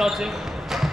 starting.